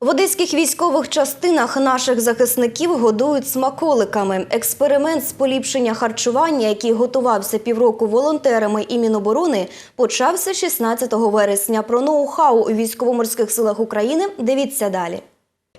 В одеських військових частинах наших захисників годують смаколиками. Експеримент з поліпшення харчування, який готувався півроку волонтерами і Міноборони, почався 16 вересня. Про ноу-хау у військово-морських силах України дивіться далі.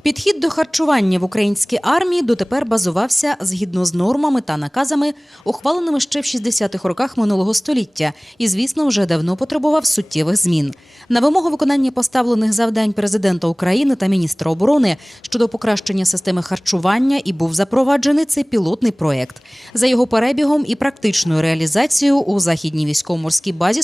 Підхід до харчування в українській армії дотепер базувався згідно з нормами та наказами, ухваленими ще в 60-х роках минулого століття, і, звісно, вже давно потребував суттєвих змін. На вимогу виконання поставлених завдань президента України та міністра оборони щодо покращення системи харчування і був запроваджений цей пілотний проєкт. За його перебігом і практичною реалізацією у західній військово-морській базі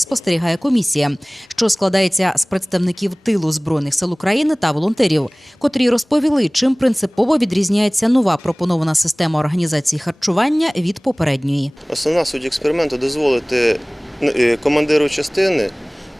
спостерігає комісія, що складається з представників тилу збройних сил України та волонтерів, котрі розповіли, чим принципово відрізняється нова пропонована система організації харчування від попередньої. Основна суть експерименту дозволити е, командиру частини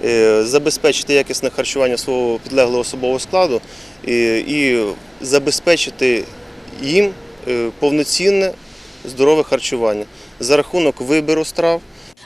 е, забезпечити якісне харчування свого підлеглого особового складу і, і забезпечити їм е, повноцінне здорове харчування за рахунок вибору страв.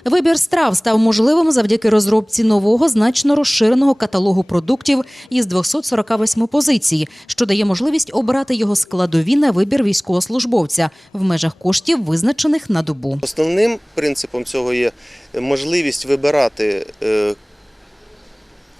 Вибір страв став можливим завдяки розробці нового значно розширеного каталогу продуктів із 248 позицій, що дає можливість обрати його складові на вибір військовослужбовця в межах коштів, визначених на добу. Основним принципом цього є можливість вибирати е,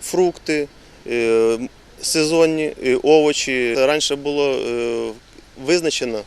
фрукти, е, сезонні е, овочі. Раніше було визначено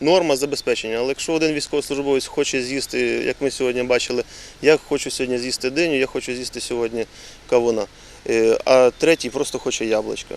норма забезпечення, але якщо один військовослужбовець хоче з'їсти, як ми сьогодні бачили, я хочу сьогодні з'їсти диню, я хочу з'їсти сьогодні кавуна, е, а третій просто хоче яблучка.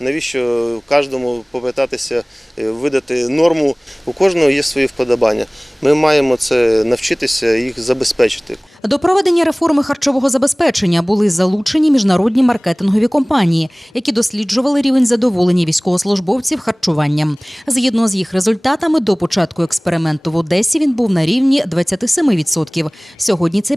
Навіщо кожному попитатися е, видати норму? У кожного є свої вподобання. Ми маємо це навчитися їх забезпечити. До проведення реформи харчового забезпечення були залучені міжнародні маркетингові компанії, які досліджували рівень задоволення військовослужбовців харчуванням. Згідно з їх результатами, до початку експерименту в Одесі він був на рівні 27%. Сьогодні цей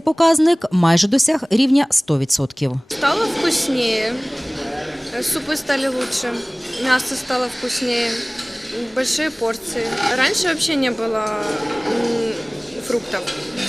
показник майже досяг рівня 100%. Стало вкуснее, супы стали лучше, мясо стало вкуснее, большие порции. Раньше вообще не было м, фруктов.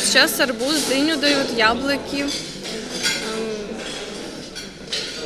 Сейчас арбуз, дыню дают, яблоки. М,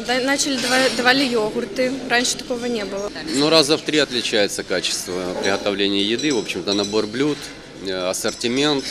да- Начали давали, давали йогурты. Раньше такого не было. Ну, раза в три отличается качество приготовления еды. В общем-то, набор блюд, э, ассортимент,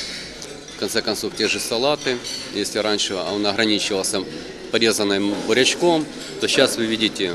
в конце концов, те же салаты. Если раньше он ограничивался порезанным бурячком, то сейчас вы видите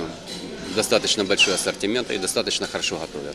достаточно большой ассортимент и достаточно хорошо готовят.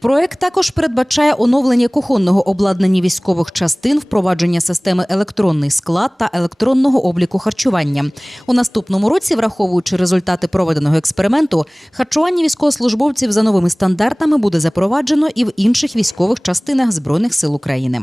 Проект також передбачає оновлення кухонного обладнання військових частин, впровадження системи електронний склад та електронного обліку харчування. У наступному році, враховуючи результати проведеного експерименту, харчування військовослужбовців за новими стандартами буде запроваджено і в інших військових частинах збройних сил України.